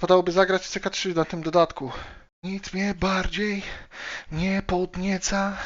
Podałoby zagrać CK3 na tym dodatku. Nic mnie bardziej nie podnieca,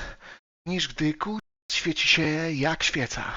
niż gdy kur... świeci się jak świeca.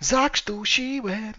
Zakrztusiłem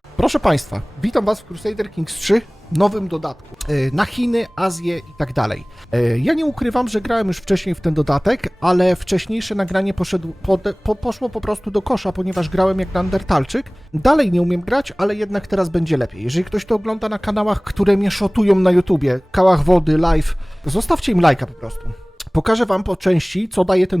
Proszę Państwa, witam Was w Crusader Kings 3, nowym dodatku. e, Na Chiny, Azję i tak dalej. E, Ja nie ukrywam, że grałem już wcześniej w ten dodatek, ale wcześniejsze nagranie pode- po, poszło po prostu do kosza, ponieważ grałem jak Neandertalczyk. Dalej nie umiem grać, ale jednak teraz będzie lepiej. Jeżeli ktoś to ogląda na kanałach, które mnie szotują na YouTubie, Kałach Wody, Live, zostawcie im lajka po prostu. Pokażę Wam po części, co daje ten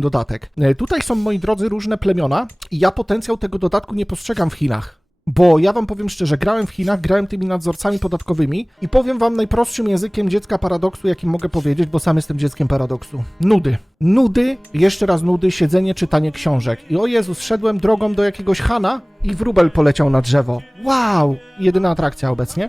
dodatek. E, Tutaj są, moi drodzy, różne plemiona i ja potencjał tego dodatku nie postrzegam w Chinach. Bo ja wam powiem szczerze, grałem w Chinach, grałem tymi nadzorcami podatkowymi i powiem wam najprostszym językiem dziecka paradoksu, jakim mogę powiedzieć, bo sam jestem dzieckiem paradoksu. Nudy. Nudy, jeszcze raz nudy, siedzenie, czytanie książek. I o Jezus, szedłem drogą do jakiegoś Hana i wróbel poleciał na drzewo. Wow! Jedyna atrakcja obecnie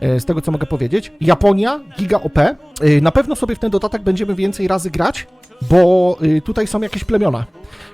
z tego co mogę powiedzieć. Japonia, giga OP. E, Na pewno sobie w ten dodatek będziemy więcej razy grać, bo y, tutaj są jakieś plemiona.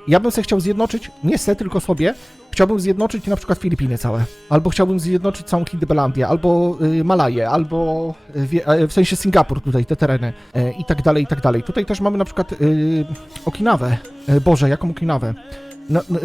Ja bym sobie chciał zjednoczyć, nie se, tylko sobie, chciałbym zjednoczyć na przykład Filipiny całe, albo chciałbym zjednoczyć całą Hindybelandię, albo y, Malaję, albo y, e, w sensie Singapur tutaj, te tereny e, i tak dalej, i tak dalej. Tutaj też mamy na przykład Okinawę. E, Boże, jaką Okinawę? No, no,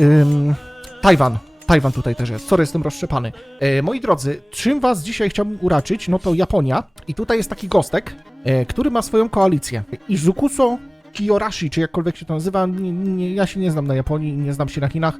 Tajwan. Tajwan tutaj też jest. Sorry, jestem rozszczepany. E, moi drodzy, czym was dzisiaj chciałbym uraczyć, no to Japonia. I tutaj jest taki gostek, e, który ma swoją koalicję. Izukuso Kiyorashi, czy jakkolwiek się to nazywa. Nie, nie, ja się nie znam na Japonii, nie znam się na Chinach,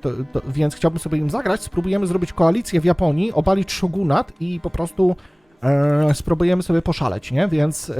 to, więc chciałbym sobie im zagrać. Spróbujemy zrobić koalicję w Japonii, obalić shogunat i po prostu e, spróbujemy sobie poszaleć, nie? Więc e,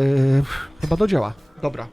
chyba do dzieła. Dobra.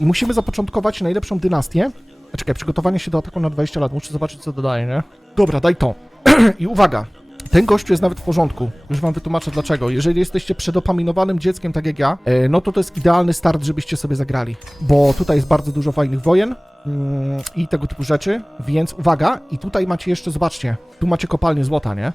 I musimy zapoczątkować najlepszą dynastię. Czekaj, przygotowanie się do ataku na 20 lat. Muszę zobaczyć, co dodaje, nie? Dobra, daj to. I uwaga, ten gościu jest nawet w porządku. Już wam wytłumaczę dlaczego. Jeżeli jesteście przedopaminowanym dzieckiem, tak jak ja, e, no to to jest idealny start, żebyście sobie zagrali. Bo tutaj jest bardzo dużo fajnych wojen mm, i tego typu rzeczy, więc uwaga. I tutaj macie jeszcze, zobaczcie, tu macie kopalnię złota, nie?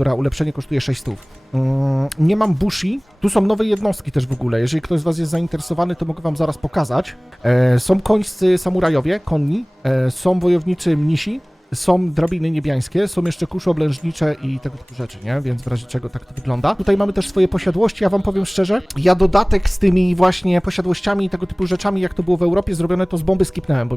Która ulepszenie kosztuje 6 stów. Mm, nie mam bushi. Tu są nowe jednostki też w ogóle. Jeżeli ktoś z was jest zainteresowany, to mogę wam zaraz pokazać. E, są końscy samurajowie, konni, e, są wojowniczy mnisi, są drabiny niebiańskie, są jeszcze kusze oblężnicze i tego typu rzeczy, nie? Więc w razie czego tak to wygląda. Tutaj mamy też swoje posiadłości, ja wam powiem szczerze, ja dodatek z tymi właśnie posiadłościami i tego typu rzeczami, jak to było w Europie zrobione, to z bomby skipnąłem, bo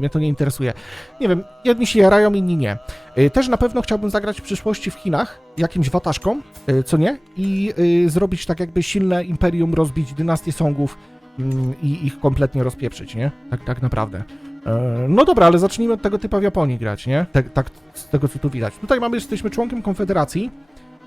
mnie to nie interesuje. Nie wiem, jedni się jarają, inni nie. Y, Też na pewno chciałbym zagrać w przyszłości w Chinach, jakimś wataszką, y, co nie? I y, zrobić tak jakby silne imperium, rozbić dynastię Songów mm, i ich kompletnie rozpieprzyć, nie? Tak, tak naprawdę. E, No dobra, ale zacznijmy od tego typa w Japonii grać, nie? Tak, tak z tego co tu widać. Tutaj mamy, jesteśmy członkiem Konfederacji.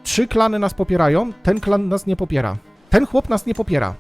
Trzy klany nas popierają, ten klan nas nie popiera. Ten chłop nas nie popiera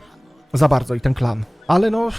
za bardzo i ten klan. Ale no,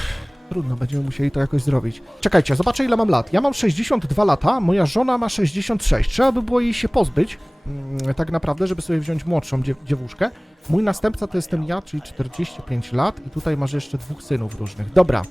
trudno, będziemy musieli to jakoś zrobić. Czekajcie, zobaczę ile mam lat. Ja mam 62 lata, moja żona ma 66. Trzeba by było jej się pozbyć, mm, tak naprawdę, żeby sobie wziąć młodszą dziew dziewuszkę. Mój następca to jestem ja, czyli 45 lat i tutaj masz jeszcze dwóch synów różnych. Dobra,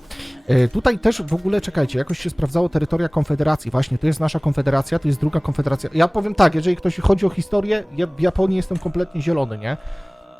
E, Tutaj też w ogóle, czekajcie, jakoś się sprawdzało terytoria Konfederacji. Właśnie, to jest nasza Konfederacja, to jest druga Konfederacja. Ja powiem tak, jeżeli ktoś chodzi o historię, ja w Japonii jestem kompletnie zielony, nie?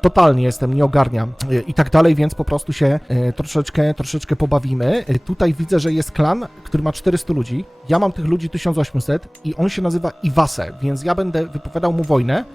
Totalnie jestem, nie ogarniam e, i tak dalej, więc po prostu się e, troszeczkę, troszeczkę pobawimy. E, Tutaj widzę, że jest klan, który ma 400 ludzi. Ja mam tych ludzi 1800 i on się nazywa Iwase, więc ja będę wypowiadał mu wojnę,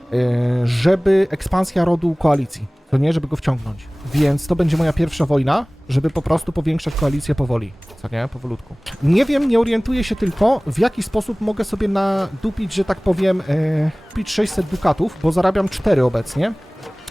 żeby ekspansja rodu koalicji, to nie, żeby go wciągnąć. Więc to będzie moja pierwsza wojna, żeby po prostu powiększać koalicję powoli, co nie, powolutku. Nie wiem, nie orientuję się tylko, w jaki sposób mogę sobie nadupić, że tak powiem, e, kupić 600 dukatów, bo zarabiam 4 obecnie,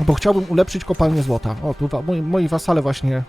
bo chciałbym ulepszyć kopalnię złota. O, tu moi, moi wasale właśnie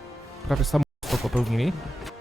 prawie samobójstwo popełnili.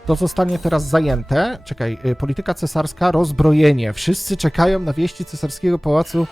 To zostanie teraz zajęte. Czekaj, y, polityka cesarska, rozbrojenie. Wszyscy czekają na wieści cesarskiego pałacu.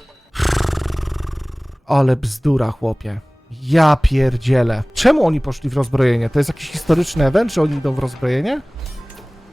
Ale bzdura, chłopie. Ja pierdzielę. Czemu oni poszli w rozbrojenie? To jest jakiś historyczny event, że oni idą w rozbrojenie?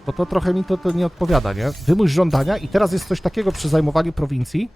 Bo to trochę mi to, to nie odpowiada, nie? Wymuś żądania i teraz jest coś takiego przy zajmowaniu prowincji,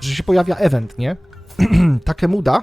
że się pojawia event, nie? Takemuda.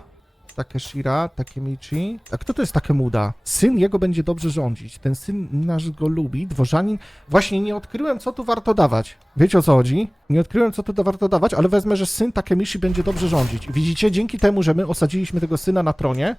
Takeshira, Takemichi. A kto to jest Takemuda? Syn jego będzie dobrze rządzić. Ten syn nasz go lubi, dworzanin. Właśnie nie odkryłem, co tu warto dawać. Wiecie o co chodzi? Nie odkryłem, co tu warto dawać, ale wezmę, że syn Takemichi będzie dobrze rządzić. Widzicie, dzięki temu, że my osadziliśmy tego syna na tronie,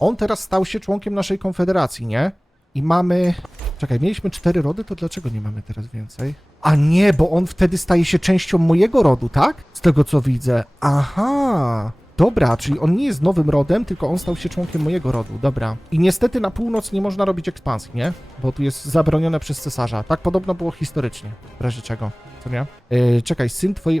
on teraz stał się członkiem naszej konfederacji, nie? I mamy. Czekaj, mieliśmy cztery rody, to dlaczego nie mamy teraz więcej? A nie, bo on wtedy staje się częścią mojego rodu, tak? Z tego co widzę. Aha. Dobra, czyli on nie jest nowym rodem, tylko on stał się członkiem mojego rodu, dobra. I niestety na północ nie można robić ekspansji, nie? Bo tu jest zabronione przez cesarza. Tak podobno było historycznie, w razie czego, co nie? Yy, czekaj, syn twojej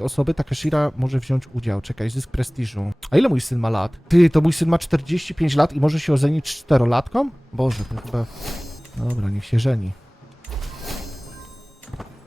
osoby, Takashira, może wziąć udział. Czekaj, zysk prestiżu. A ile mój syn ma lat? Ty, to mój syn ma 45 lat i może się ożenić czterolatką? Boże, to chyba... Dobra, niech się żeni.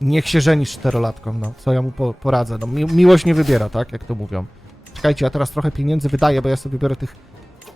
Niech się żeni czterolatką, no. Co ja mu po, poradzę? No, mi, miłość nie wybiera, tak? Jak to mówią. Czekajcie, ja teraz trochę pieniędzy wydaję, bo ja sobie biorę tych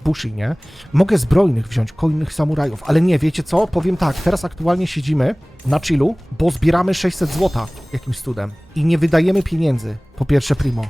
bushi, nie? Mogę zbrojnych wziąć, kojnych samurajów, ale nie, wiecie co? Powiem tak, teraz aktualnie siedzimy na chillu, bo zbieramy 600 złota jakimś cudem i nie wydajemy pieniędzy, po pierwsze primo,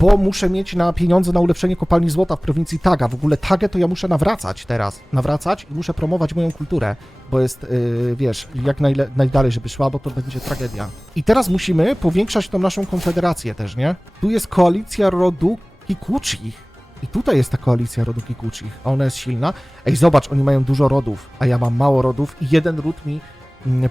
bo muszę mieć na pieniądze na ulepszenie kopalni złota w prowincji Taga. W ogóle Tagę to ja muszę nawracać teraz, nawracać i muszę promować moją kulturę, bo jest, yy, wiesz, jak najle- najdalej, żeby szła, bo to będzie tragedia. I teraz musimy powiększać tą naszą konfederację też, nie? Tu jest koalicja rodu Kikuchich. I tutaj jest ta koalicja rodu Kikuchich, ona jest silna. Ej, zobacz, oni mają dużo rodów, a ja mam mało rodów i jeden ród mi mm,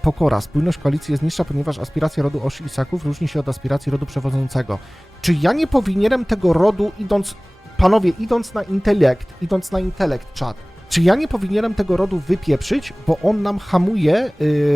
pokora. Spójność koalicji jest niższa, ponieważ aspiracja rodu Oshilisaków różni się od aspiracji rodu przewodzącego. Czy ja nie powinienem tego rodu idąc, panowie, idąc na intelekt, idąc na intelekt, czat, czy ja nie powinienem tego rodu wypieprzyć, bo on nam hamuje,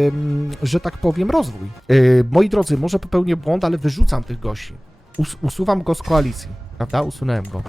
ym, że tak powiem, rozwój? Yy, moi drodzy, może popełnię błąd, ale wyrzucam tych gości. Us usuwam go z koalicji, prawda? Usunąłem go.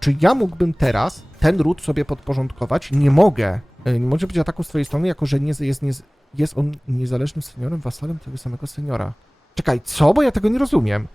Czy ja mógłbym teraz ten ród sobie podporządkować? Nie mogę. Yy, Nie może być ataku z twojej strony, jako że nie, jest, nie, jest on niezależnym seniorem, wasalem tego samego seniora. Czekaj, co? Bo ja tego nie rozumiem.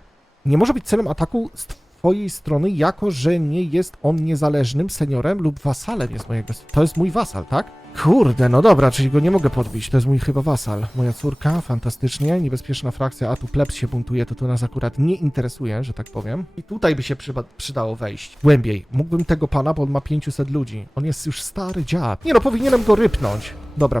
Nie może być celem ataku z twojej strony, jako że nie jest on niezależnym seniorem lub wasalem jest mojego... To jest mój wasal, tak? Kurde, no dobra, czyli go nie mogę podbić, to jest mój chyba wasal. Moja córka, fantastycznie, niebezpieczna frakcja, a tu plebs się buntuje, to tu nas akurat nie interesuje, że tak powiem. I tutaj by się przydało wejść głębiej. Mógłbym tego pana, bo on ma 500 ludzi. On jest już stary dziad. Nie no, powinienem go rypnąć. Dobra,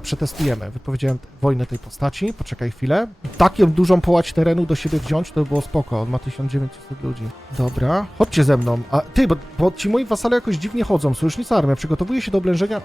przetestujemy. Wypowiedziałem wojnę tej postaci, poczekaj chwilę. Taką dużą połać terenu do siebie wziąć, to by było spoko. On ma 1900 ludzi. Dobra, chodźcie ze mną. A ty, bo, bo ci moi wasale jakoś dziwnie chodzą. Sojusznica armia przygotowuje się do oblężenia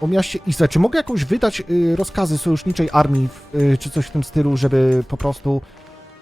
o mieście Ise. Czy mogę jakoś wydać y, rozkazy sojuszniczej armii, y, czy coś w tym stylu, żeby po prostu...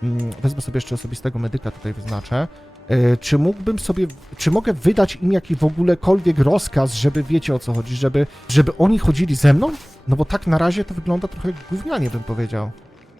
Mm, wezmę sobie jeszcze osobistego medyka, tutaj wyznaczę. Y, czy mógłbym sobie, czy mogę wydać im jakiś w ogólekolwiek rozkaz, żeby wiecie o co chodzi, żeby, żeby oni chodzili ze mną? No bo tak na razie to wygląda trochę gównianie, bym powiedział.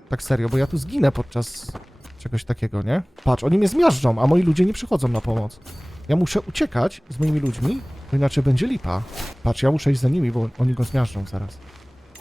Tak serio, bo ja tu zginę podczas czegoś takiego, nie? Patrz, oni mnie zmiażdżą, a moi ludzie nie przychodzą na pomoc. Ja muszę uciekać z moimi ludźmi, bo inaczej będzie lipa. Patrz, ja muszę iść za nimi, bo oni go zmiażdżą zaraz.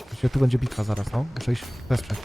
Właściwie tu będzie bitwa zaraz, no. Muszę iść wesprzeć.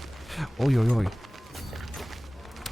Oj, oj, oj.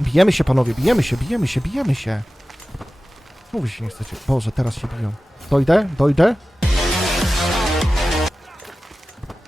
Bijemy się, panowie, bijemy się, bijemy się, bijemy się. Mówi się nie chcecie. Boże, teraz się biją. Dojdę, dojdę.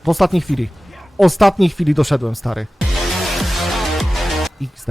W ostatniej chwili. Ostatniej chwili doszedłem, stary. XD.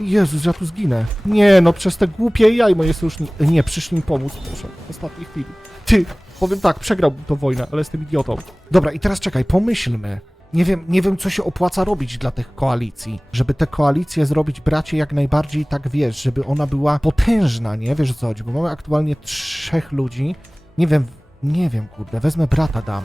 Jezus, ja tu zginę. Nie, no przez te głupie jaj moje sojuszniki. Nie, przyszli mi pomóc, proszę, ostatniej chwili. Ty, powiem tak, przegrałbym tą wojnę, ale jestem idiotą. Dobra, i teraz czekaj, pomyślmy. Nie wiem, nie wiem, co się opłaca robić dla tych koalicji. Żeby te koalicje zrobić, bracie, jak najbardziej tak wiesz, żeby ona była potężna, nie? Wiesz co chodzi, bo mamy aktualnie trzech ludzi. Nie wiem, nie wiem, kurde, wezmę brata, dam.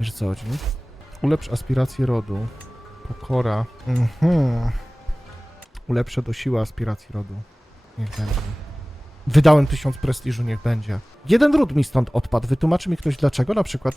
Wiesz co chodzi? Ulepsz aspirację rodu. Pokora. Mhm. Ulepszę do siły aspiracji rodu. Niech będzie. Wydałem tysiąc prestiżu, niech będzie. Jeden ród mi stąd odpadł. Wytłumaczy mi ktoś dlaczego na przykład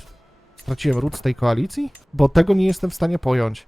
straciłem ród z tej koalicji? Bo tego nie jestem w stanie pojąć.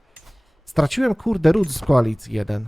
Straciłem kurde ród z koalicji jeden.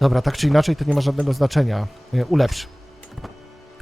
Dobra, tak czy inaczej to nie ma żadnego znaczenia. Nie, Ulepsz.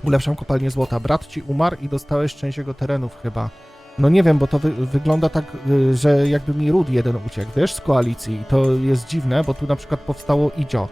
Ulepszam kopalnię złota. Brat ci umarł i dostałeś część jego terenów chyba. No nie wiem, bo to wy wygląda tak, y, że jakby mi ród jeden uciekł, wiesz, z koalicji. I to jest dziwne, bo tu na przykład powstało Idzio.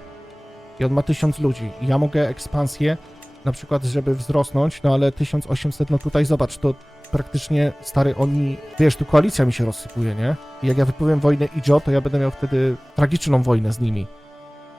I on ma tysiąc ludzi. I ja mogę ekspansję, na przykład, żeby wzrosnąć, no ale 1800, no tutaj zobacz, to praktycznie, stary, oni, wiesz, tu koalicja mi się rozsypuje, nie? I jak ja wypowiem wojnę Idzio, to ja będę miał wtedy tragiczną wojnę z nimi.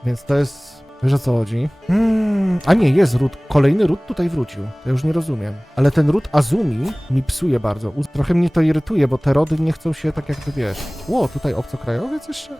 Więc to jest, wiesz o co chodzi? Hmm, a nie, jest ród, kolejny ród tutaj wrócił, to ja już nie rozumiem. Ale ten ród Azumi mi psuje bardzo, trochę mnie to irytuje, bo te rody nie chcą się tak jakby, wiesz... Ło, tutaj obcokrajowiec jeszcze?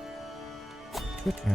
Świetnie.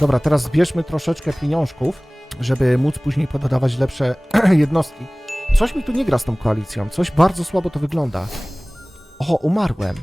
Dobra, teraz zbierzmy troszeczkę pieniążków, żeby móc później podawać lepsze jednostki. Coś mi tu nie gra z tą koalicją, coś bardzo słabo to wygląda. Oho, umarłem.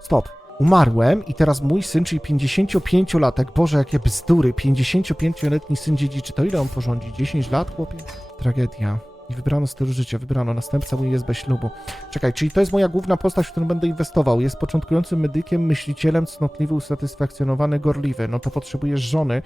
Stop. umarłem i teraz mój syn, czyli 55-latek, Boże, jakie bzdury, 55-letni syn dziedziczy, to ile on porządzi? 10 lat, chłopie? Tragedia. I wybrano styl życia, wybrano. Następca mój jest bez ślubu. Czekaj, czyli to jest moja główna postać, w którą będę inwestował. Jest początkującym medykiem, myślicielem, cnotliwy, usatysfakcjonowany, gorliwy. No to potrzebujesz żony,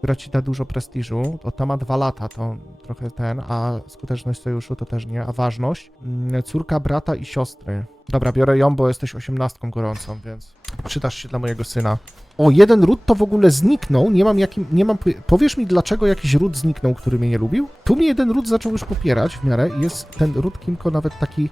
która ci da dużo prestiżu. To ta ma dwa lata, to trochę ten, a skuteczność sojuszu to też nie, a ważność. Mm, Córka, brata i siostry. Dobra, biorę ją, bo jesteś osiemnastką gorącą, więc przydasz się dla mojego syna. O, jeden ród to w ogóle zniknął, nie mam jakim, nie mam, powiesz mi dlaczego jakiś ród zniknął, który mnie nie lubił? Tu mnie jeden ród zaczął już popierać w miarę i jest ten ród Kimko nawet taki,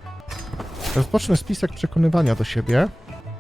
rozpocznę spisek przekonywania do siebie,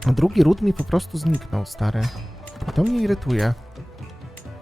drugi ród mi po prostu zniknął, stary. To mnie irytuje.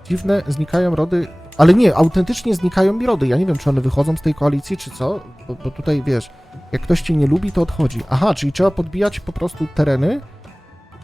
Dziwne, znikają rody, ale nie, autentycznie znikają mi rody, ja nie wiem, czy one wychodzą z tej koalicji, czy co, bo, bo tutaj, wiesz, jak ktoś cię nie lubi, to odchodzi. Aha, czyli trzeba podbijać po prostu tereny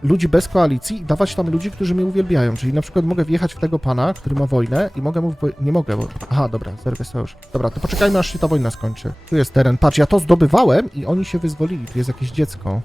ludzi bez koalicji i dawać tam ludzi, którzy mnie uwielbiają. Czyli na przykład mogę wjechać w tego pana, który ma wojnę i mogę mu... Nie mogę, bo... Aha, dobra, zerwę sojusz. Dobra, to poczekajmy, aż się ta wojna skończy. Tu jest teren. Patrz, ja to zdobywałem i oni się wyzwolili. Tu jest jakieś dziecko.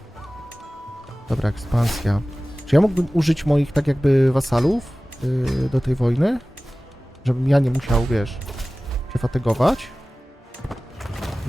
Dobra, ekspansja. Czy ja mógłbym użyć moich, tak jakby, wasalów yy, do tej wojny? Żebym ja nie musiał, wiesz, się fatygować?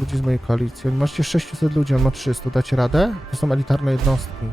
Ludzi z mojej koalicji. Oni macie 600 ludzi, on ma 300. Dacie radę? To są elitarne jednostki.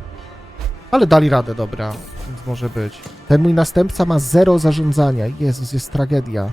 Ale dali radę, dobra, więc może być. Ten mój następca ma zero zarządzania. Jezus, jest tragedia.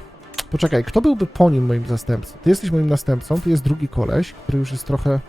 Poczekaj, kto byłby po nim moim zastępcą? Ty jesteś moim następcą, tu jest drugi koleś, który już jest trochę...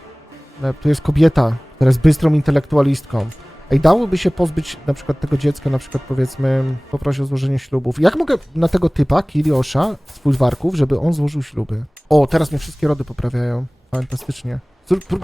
e, Tu jest kobieta, która jest bystrą intelektualistką. Ej, dałoby się pozbyć na przykład tego dziecka, na przykład powiedzmy, poprosić o złożenie ślubów. Jak mogę na tego typa, Kiliosza, z Pulwarków, żeby on złożył śluby? O, teraz mnie wszystkie rody poprawiają. Fantastycznie.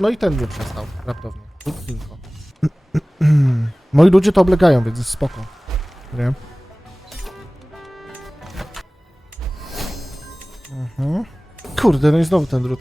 No i ten mnie przestał, raptownie. Pinko. Moi ludzie to oblegają, więc jest spoko. Nie? Mhm. Kurde, no i znowu ten ród.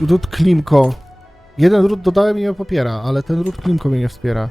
Ród Klimko. Jeden ród dodałem i mnie popiera, ale ten ród Klimko mnie nie wspiera.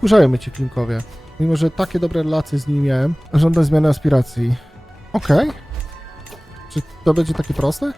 Kurzają mnie ci Klimkowie. Mimo, że takie dobre relacje z nimi miałem. Żądam zmiany aspiracji. Okej. Czy to będzie takie proste?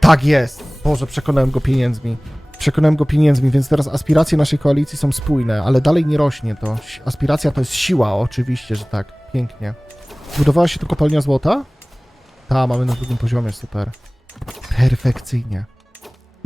Tak jest! Boże, przekonałem go pieniędzmi. Przekonałem go pieniędzmi, więc teraz aspiracje naszej koalicji są spójne, ale dalej nie rośnie to. Aspiracja to jest siła, oczywiście, że tak. Pięknie. Budowała się tu kopalnia złota? Ta, mamy na drugim poziomie, super. Perfekcyjnie.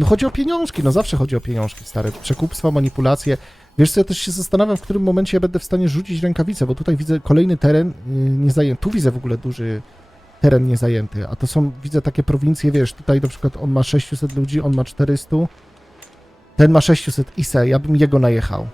No chodzi o pieniążki, no zawsze chodzi o pieniążki, stary. Przekupstwo, manipulacje. Wiesz co, ja też się zastanawiam, w którym momencie ja będę w stanie rzucić rękawicę, bo tutaj widzę kolejny teren yy, niezajęty. Tu widzę w ogóle duży teren niezajęty, a to są, widzę takie prowincje, wiesz, tutaj na przykład on ma 600 ludzi, on ma 400, ten ma 600 ISE, ja bym jego najechał.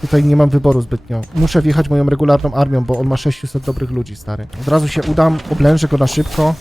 Tutaj nie mam wyboru zbytnio. Muszę wjechać moją regularną armią, bo on ma 600 dobrych ludzi, stary. Od razu się udam, oblężę go na szybko,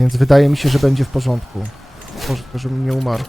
więc wydaje mi się, że będzie w porządku. Boże, tylko żebym nie umarł.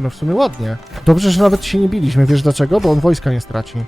No w sumie ładnie. Dobrze, że nawet się nie biliśmy, wiesz dlaczego? Bo on wojska nie straci.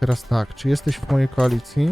Teraz tak, czy jesteś w mojej koalicji?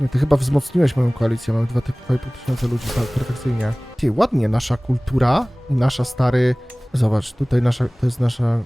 Nie, ty chyba wzmocniłeś moją koalicję, mamy 2,5 tysiąca ludzi, tak, perfekcyjnie. Ty, ładnie, nasza kultura i nasza stary... Zobacz, tutaj nasza, to jest nasza...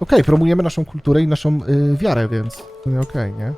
Okej, promujemy naszą kulturę i naszą y, wiarę, więc okej, nie?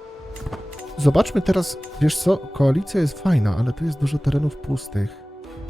Zobaczmy teraz, wiesz co, koalicja jest fajna, ale tu jest dużo terenów pustych.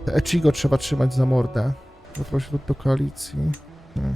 Te Echigo trzeba trzymać za mordę. Zaproś lud do koalicji. Hmm.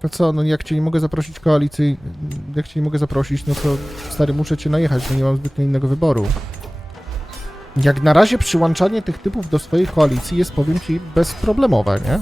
To co, no jak cię nie mogę zaprosić koalicji, jak cię nie mogę zaprosić, no to stary, muszę cię najechać, bo nie mam zbytnio innego wyboru. Jak na razie przyłączanie tych typów do swojej koalicji jest, powiem ci, bezproblemowe, nie?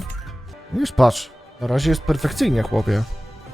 Wiesz, patrz, na razie jest perfekcyjnie, chłopie.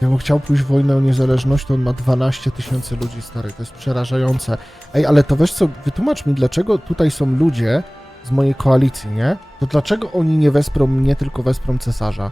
Jakbym chciał pójść w wojnę o niezależność, to on ma 12 tysięcy ludzi, stary, to jest przerażające. Ej, ale to weź co, wytłumacz mi, dlaczego tutaj są ludzie z mojej koalicji, nie? To dlaczego oni nie wesprą mnie, tylko wesprą cesarza?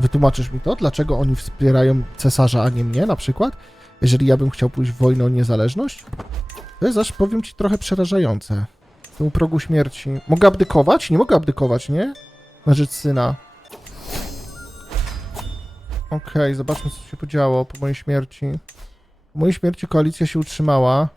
Wytłumaczysz mi to? Dlaczego oni wspierają cesarza, a nie mnie, na przykład? Jeżeli ja bym chciał pójść w wojnę o niezależność? To jest aż, powiem ci, trochę przerażające. Jestem u progu śmierci. Mogę abdykować? Nie mogę abdykować, nie? Na rzecz syna. Okej, zobaczmy, co się podziało po mojej śmierci. Po mojej śmierci koalicja się utrzymała.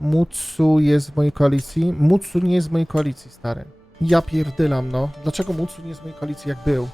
Mutsu jest w mojej koalicji. Mutsu nie jest w mojej koalicji, stary. Ja pierdylam, no. Dlaczego Mutsu nie jest w mojej koalicji, jak był?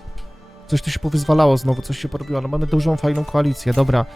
Coś tu się powyzwalało znowu, coś się porobiło. No mamy dużą, fajną koalicję, dobra.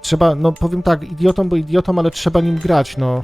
Trzeba, no powiem tak, idiotą, bo idiotą, ale trzeba nim grać, no.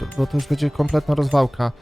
Bo, bo to już będzie kompletna rozwałka.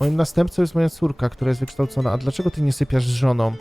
Moim następcą jest moja córka, która jest wykształcona. A dlaczego ty nie sypiasz z żoną?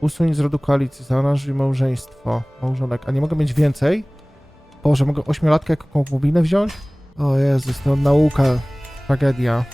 Usuń z rodu koalicji, zaaranżuj małżeństwo, małżonek. A nie mogę mieć więcej? Boże, mogę ośmiolatkę jako konkubinę wziąć? O Jezus, to nauka, tragedia.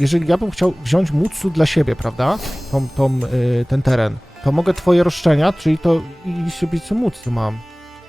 Jeżeli ja bym chciał wziąć Mutsu dla siebie, prawda? Tą, tą, y, ten teren, to mogę twoje roszczenia, czyli to i sobie co Mutsu mam.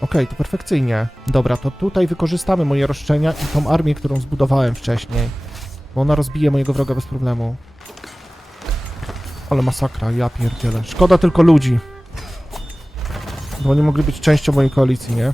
Okej, to perfekcyjnie. Dobra, to tutaj wykorzystamy moje roszczenia i tą armię, którą zbudowałem wcześniej. Bo ona rozbije mojego wroga bez problemu. Ale masakra, ja pierdzielę. Szkoda tylko ludzi. Bo oni mogli być częścią mojej koalicji, nie?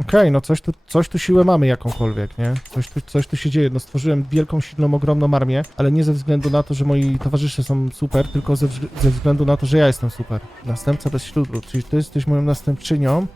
Okej, no coś tu, coś tu siłę mamy jakąkolwiek, nie? Coś tu, coś tu się dzieje. No stworzyłem wielką, silną, ogromną armię, ale nie ze względu na to, że moi towarzysze są super, tylko ze, ze względu na to, że ja jestem super. Następca bez ślubu, czyli ty jesteś moją następczynią,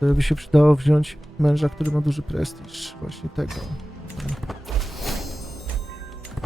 to by się przydało wziąć męża, który ma duży prestiż. Właśnie tego.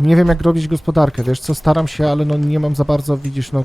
Nie wiem, jak robić gospodarkę, wiesz co, staram się, ale no nie mam za bardzo, widzisz, no...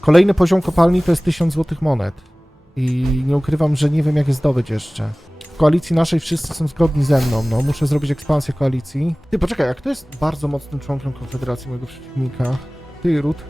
Kolejny poziom kopalni to jest 1000 złotych monet. I nie ukrywam, że nie wiem, jak zdobyć jeszcze. W koalicji naszej wszyscy są zgodni ze mną, no. Muszę zrobić ekspansję koalicji. Ty, poczekaj, jak to jest bardzo mocnym członkiem Konfederacji mojego przeciwnika? Ty, Rut.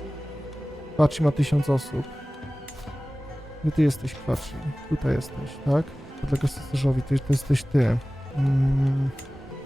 Kwachi ma 1000 osób. Gdzie ty jesteś, Kwachi? Tutaj jesteś, tak? Podlegasz cesarzowi, ty, to jesteś ty. Mm.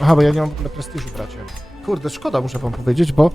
Aha, bo ja nie mam w ogóle prestiżu, bracie. Kurde, szkoda, muszę wam powiedzieć, bo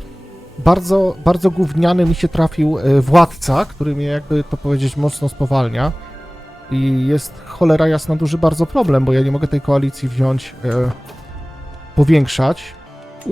bardzo, bardzo gówniany mi się trafił e, władca, który mnie jakby to powiedzieć mocno spowalnia. I jest cholera jasna duży bardzo problem, bo ja nie mogę tej koalicji wziąć, e, powiększać.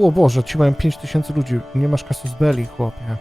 O Boże, ci mają 5000 ludzi, nie masz kasus belli, chłopie.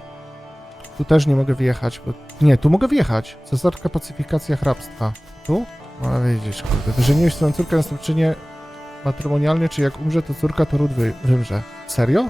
Tu też nie mogę wjechać, bo... Nie, tu mogę wjechać. Cesarka pacyfikacja hrabstwa. Tu? No widzisz, kurde, wyżeniłeś swoją córkę następczynię matrymonialnie, czy jak umrze, to córka to ród wy, wymrze. Serio?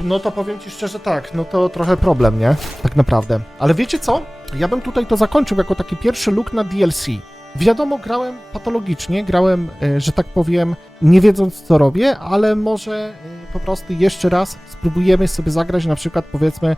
No to powiem ci szczerze tak, no to trochę problem, nie? Tak naprawdę. Ale wiecie co? Ja bym tutaj to zakończył jako taki pierwszy look na DLC. Wiadomo, grałem patologicznie, grałem, e, że tak powiem, nie wiedząc co robię, ale może e, po prostu jeszcze raz spróbujemy sobie zagrać na przykład powiedzmy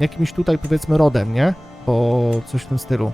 jakimś tutaj powiedzmy rodem, nie? Bo coś w tym stylu.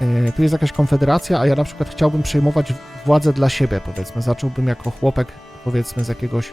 E, Tu jest jakaś konfederacja, a ja na przykład chciałbym przejmować władzę dla siebie, powiedzmy. Zacząłbym jako chłopek, powiedzmy, z jakiegoś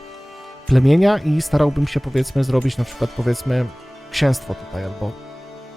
plemienia i starałbym się, powiedzmy, zrobić na przykład, powiedzmy, księstwo tutaj albo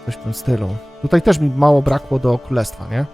coś w tym stylu. Tutaj też mi mało brakło do królestwa, nie?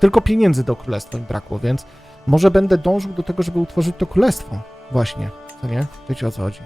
Tylko pieniędzy do królestwa mi brakło, więc może będę dążył do tego, żeby utworzyć to królestwo. Właśnie, co nie? Wiecie o co chodzi.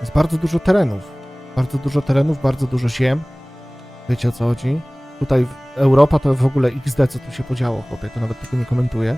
Jest bardzo dużo terenów. Bardzo dużo terenów, bardzo dużo ziem. Wiecie o co chodzi? Tutaj Europa to w ogóle XD, co tu się podziało, chłopie, to nawet tego nie komentuję.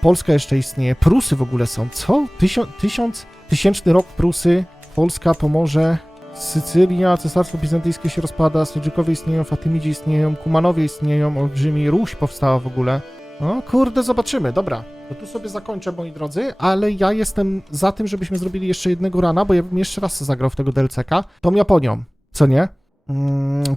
Polska jeszcze istnieje, Prusy w ogóle są. Co? Tysiąc, tysiąc, tysięczny rok Prusy, Polska, Pomorze, Sycylia, Cesarstwo Bizantyjskie się rozpada, Seldżukowie istnieją, Fatymidzi istnieją, Kumanowie istnieją, olbrzymi Ruś powstała w ogóle. No kurde, zobaczymy, dobra. To tu sobie zakończę, moi drodzy, ale ja jestem za tym, żebyśmy zrobili jeszcze jednego rana, bo ja bym jeszcze raz zagrał w tego DLC-ka. Tą Japonią, co nie? Mm,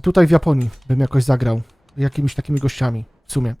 tutaj w Japonii bym jakoś zagrał. Jakimiś takimi gościami, w sumie.